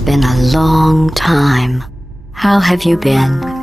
been a long time. How have you been?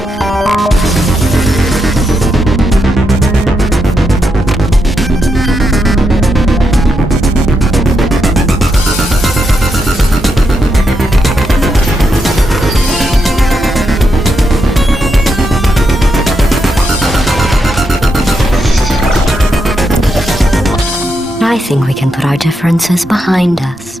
Think we can put our differences behind us.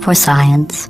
For science.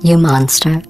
You monster.